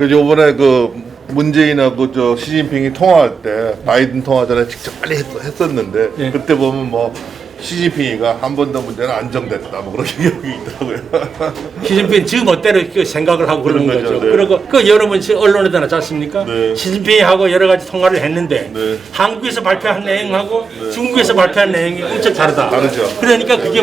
그 요번에 그 문재인하고 저 시진핑이 통화할 때 바이든 통화 전에 직접 빨리 했, 었는데 예. 그때 보면 뭐 시진핑이가 한 번 더 문제는 안정됐다 뭐 그런 기억이 있더라고요. 시진핑 지금 어때로 그 생각을 하고 그러는 그런 거죠. 거죠, 네. 그리고 그 여러분 지- 언론에다 놨지 않습니까? 네. 시진핑하고 여러 가지 통화를 했는데 네. 한국에서 발표한 내용하고 중국에서 발표한 내용이 엄청 다르다. 다르죠. 그러니까 그게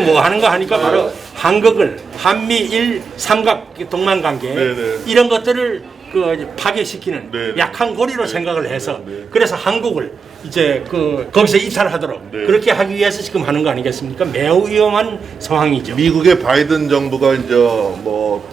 뭐 하는가 하니까 바로 한국을 한미일 삼각 동맹 관계 네, 네. 이런 것들을 그 파괴시키는 네, 네. 약한 고리로 생각을 해서 네. 그래서 한국을 이제 그 거기서 입찰하도록 네. 그렇게 하기 위해서 지금 하는 거 아니겠습니까? 매우 위험한 상황이죠. 미국의 바이든 정부가 이제 뭐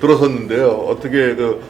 들어섰는데요. 어떻게 그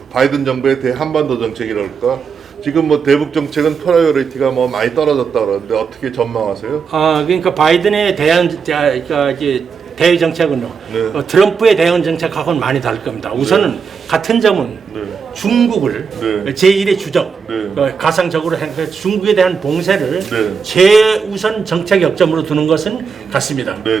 바이든 정부의 대한반도 정책이랄까? 지금 뭐 대북 정책은 프라이어리티가 뭐 많이 떨어졌다 그러는데 어떻게 전망하세요? 아 그러니까 바이든의 대응 자, 그러니까 이제 대외 정책은요 네. 어, 트럼프의 대응 정책하고는 많이 다를 겁니다. 우선은 같은 점은 네. 중국을 네. 제1의 주적 네. 어, 가상적으로 생각해 중국에 대한 봉쇄를 네. 최우선 정책 역점으로 두는 것은 같습니다. 네,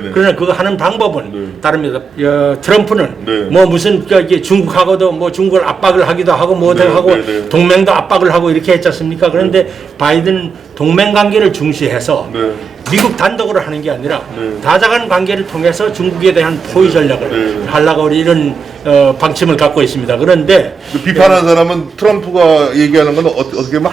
네. 그러나 그거 하는 방법은 네. 다릅니다. 어, 트럼프는 네. 뭐 무슨 그 이게 중국하고도 뭐 중국을 압박을 하기도 하고 뭐도 네, 하고 네, 네. 동맹도 압박을 하고 이렇게 했지 않습니까? 그런데 바이든 동맹 관계를 중시해서 네. 미국 단독으로 하는 게 아니라 네. 다자간 관계를 통해서 중국에 대한 포위 전략을 네. 하려고 이런 어, 방침을 갖고 있습니다. 그런데 그 비판하는 사람은 트럼프가 얘기하는 건 어, 어떻게 보면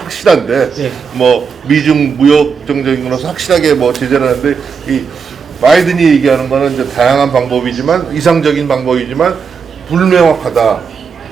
확실한데 예. 뭐 미중 무역 정적인 거라서 확실하게 뭐 제재를 하는데 이 바이든이 얘기하는 거는 이제 다양한 방법이지만 이상적인 방법이지만 불명확하다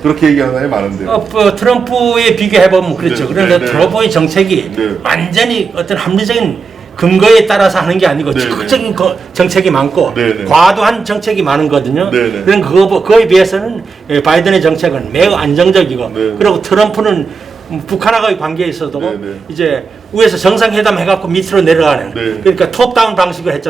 그렇게 얘기하는 사람이 많은데요. 어, 뭐, 트럼프에 비교해 보면 그렇죠. 네, 그런데 네, 네. 트럼프의 정책이 네. 완전히 어떤 합리적인 근거에 따라서 하는 게 아니고 네, 적극적인 거- 정책이 많고 네, 네. 과도한 정책이 많거든요. 네, 네. 그런 그거 그거에 비해서는 예, 바이든의 정책은 매우 안정적이고 네. 그리고 트럼프는 음, 북한하고의 관계에 있어도 네, 네. 이제 위에서 정상회담 해갖고 밑으로 내려가는 네. 그러니까 톱다운 방식을 했지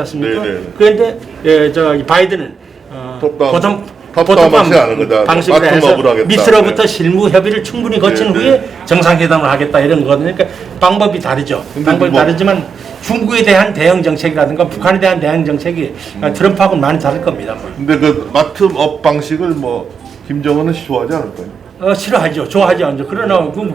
않습니까? 네, 네. 그런데 예, 저이 바이든은 어, 톱다운, 보통 거다. 방식으로 해서. 밑으로부터 네. 실무 협의를 충분히 거친 네, 후에 네. 정상회담을 하겠다 이런 거거든요. 그러니까 방법이 다르죠. 방법이 뭐- 다르지만 중국에 대한 대응 정책이라든가 북한에 대한 대응 정책이 음. 트럼프하고는 많이 다를 겁니다. 근데 그 마트업 방식을 뭐 김정은은 좋아하지 않을까요? 어, 싫어하죠. 좋아하지 않죠. 그러나 그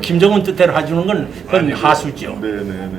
김정은 뜻대로 해주는 건 그건. 하수죠. 네네네.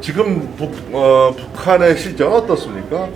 지금 북, 어, 북한의 실정은 어떻습니까?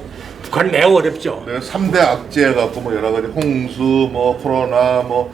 북한이 매우 어렵죠. 네, 3대 악재 갖고 뭐 여러 가지 홍수, 뭐 코로나, 뭐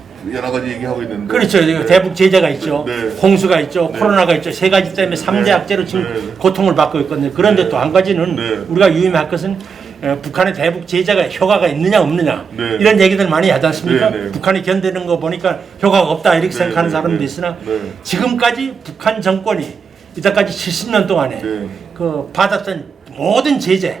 여러 가지 얘기하고 있는데. 그렇죠. 네. 대북 제재가 있죠. 네. 홍수가 있죠. 코로나가 있죠. 세 가지 때문에 삼대 네. 악재로 지금 네. 고통을 받고 있거든요. 그런데 네. 또한 가지는 네. 우리가 유의할 것은 어, 북한의 대북 제재가 효과가 있느냐 없느냐 네. 이런 얘기들 많이 하지 않습니까? 네, 네. 북한이 견디는 거 보니까 효과가 없다 이렇게 네, 생각하는 네, 사람도 네. 있으나 네. 지금까지 북한 정권이 이때까지 70년 동안에 네. 그 받았던 모든 제재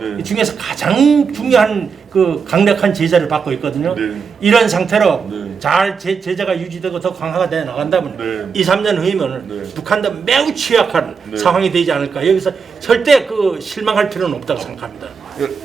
네. 이 중에서 가장 중요한 그 강력한 제재를 받고 있거든요. 네. 이런 상태로 네. 잘 제, 제재가 유지되고 더 강화가 돼 나간다면 네. 2, 3년 후이면 네. 북한도 매우 취약한 네. 상황이 되지 않을까. 여기서 절대 그 실망할 필요는 없다고 생각합니다.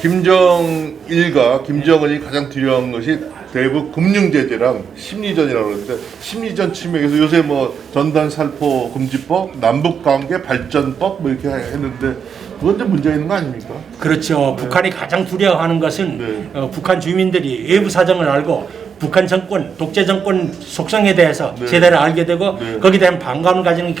김정일과 김정은이 가장 두려운 것이 대북 금융 제재랑 심리전이라고 그러는데 심리전 침해에서 요새 뭐 전단 살포 금지법, 남북 관계 발전법 뭐 이렇게 했는데 그건 좀 문제 있는 거 아닙니까? 그렇죠. 북한이 가장 두려워하는 것은 네. 어, 북한 주민들이 외부 사정을 알고 북한 정권, 독재 정권 속성에 대해서 네. 제대로 알게 되고 네. 거기에 대한 반감을 가지는 게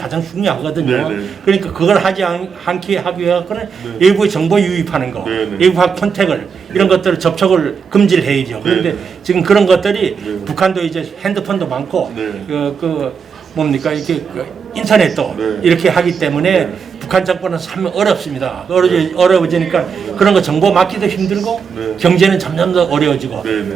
가장 중요하거든요. 네, 네. 그러니까 그걸 하지 않, 않게 하기 위해서는 외부의 정보 유입하는 거, 네, 네. 외부와 컨택을 이런 것들을 접촉을 금지를 해야죠. 그런데 네. 지금 그런 것들이 네. 북한도 이제 핸드폰도 많고 네. 그, 그 뭡니까 이렇게 그 인터넷도 네. 이렇게 하기 때문에 북한 정권은 참 어렵습니다. 어려워, 어려워지니까 그런 거 정보 맡기도 힘들고 네. 경제는 점점 더 어려워지고 네, 네.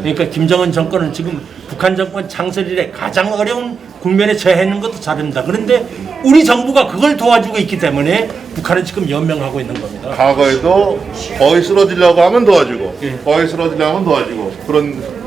그러니까 김정은 정권은 지금 북한 정권 창설 이래 가장 어려운 국면에 처해 있는 것도 잘입니다. 그런데 우리 정부가 그걸 도와주고 있기 때문에 북한은 지금 연명하고 있는 겁니다. 과거에도 거의 쓰러지려고 하면 도와주고 예. 거의 쓰러지려고 하면 도와주고 그런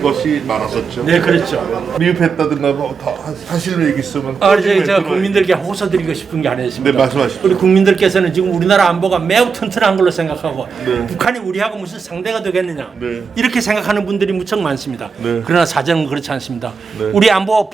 것이 많았었죠. 네, 그렇죠. 미흡했다든가 뭐더 사실 얘기 있으면 아, 이제 제가 국민들께 호소드리고 싶은 게 하나 있습니다. 네, 말씀하십시오. 우리 국민들께서는 지금 우리나라 안보가 매우 튼튼한 걸로 생각하고 네. 북한이 우리하고 무슨 상대가 되겠느냐 네. 이렇게 생각하는 분들이 무척 많습니다. 네. 그러나 사정은 그렇지 않습니다. 네. 우리 안보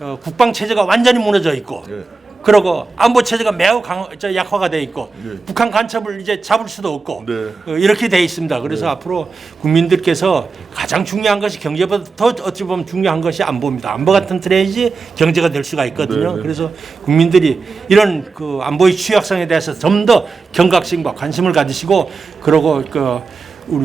어, 국방 체제가 완전히 무너져 있고 네. 그러고 안보 체제가 매우 강, 저 약화가 돼 있고 네. 북한 간첩을 이제 잡을 수도 없고 네. 어, 이렇게 돼 있습니다. 그래서 앞으로 국민들께서 가장 중요한 것이 경제보다 더 어찌 보면 중요한 것이 안보입니다. 안보 같은 트레이지 경제가 될 수가 있거든요. 네, 네. 그래서 국민들이 이런 그 안보의 취약성에 대해서 좀 더 경각심과 관심을 가지시고 그러고 그 우리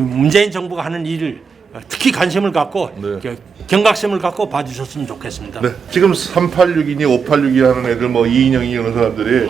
문재인 정부가 하는 일을 특히 관심을 갖고 네. 그 경각심을 갖고 봐주셨으면 좋겠습니다. 네, 지금 386이니 586이 하는 애들 뭐 이인영이 이런 사람들이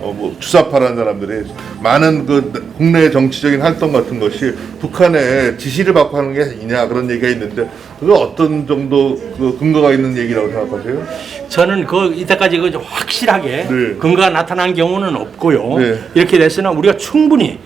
어 뭐 주사파라는 사람들이 많은 그 국내 정치적인 활동 같은 것이 북한의 지시를 받고 하는 게 있냐 그런 얘기가 있는데 그거 어떤 정도 그 근거가 있는 얘기라고 생각하세요? 저는 그 이때까지 그 확실하게 네. 근거가 나타난 경우는 없고요. 네. 이렇게 됐으나 우리가 충분히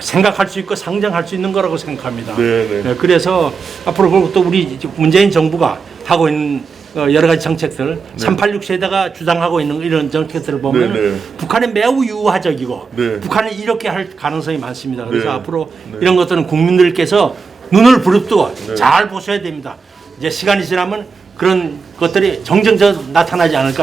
생각할 수 있고 상정할 수 있는 거라고 생각합니다. 네, 네. 네, 그래서 앞으로 또 우리 문재인 정부가 하고 있는 어, 여러 가지 정책들, 386 세대가 주장하고 있는 이런 정책들을 보면 네, 네. 북한은 매우 유화적이고 네. 북한은 이렇게 할 가능성이 많습니다. 그래서 네. 앞으로 네. 이런 것들은 국민들께서 눈을 부릅뜨고 잘 보셔야 됩니다. 이제 시간이 지나면 그런 것들이 정정적 나타나지 않을까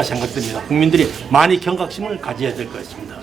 생각됩니다. 국민들이 많이 경각심을 가져야 될 것입니다.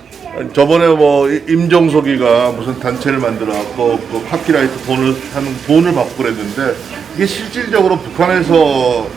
저번에 뭐 이- 임종석이가 무슨 단체를 만들어 갖고 그 카키라이트 돈을 하는 돈을 받고 그랬는데 이게 실질적으로 북한에서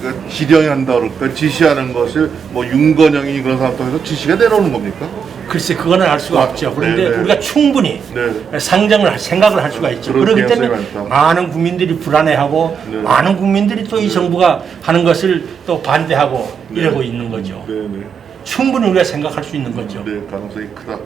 그 지령한다 그럴까 지시하는 것을 뭐 윤건영이 그런 사람 통해서 지시가 내려오는 겁니까? 글쎄 그거는 알 수가 아, 없죠. 그런데 네, 네. 우리가 충분히 네. 상정을 할- 생각을 할 수가 있죠. 그렇기 때문에 많다. 많은 국민들이 불안해하고 네. 많은 국민들이 또 이 정부가 하는 것을 또 반대하고 네. 이러고 있는 거죠. 네네. 충분히 우리가 생각할 수 있는 거죠. 네, 가능성이 크다.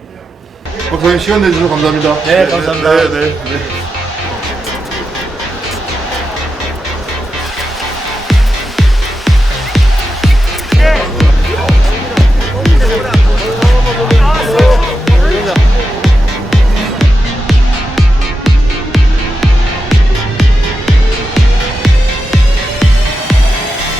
박사님 시간 내주셔서 감사합니다. 네, 감사합니다. 네, 네, 네.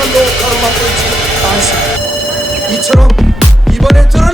비판도 가로막고 있지 않습니다. 이처럼 이번에 들어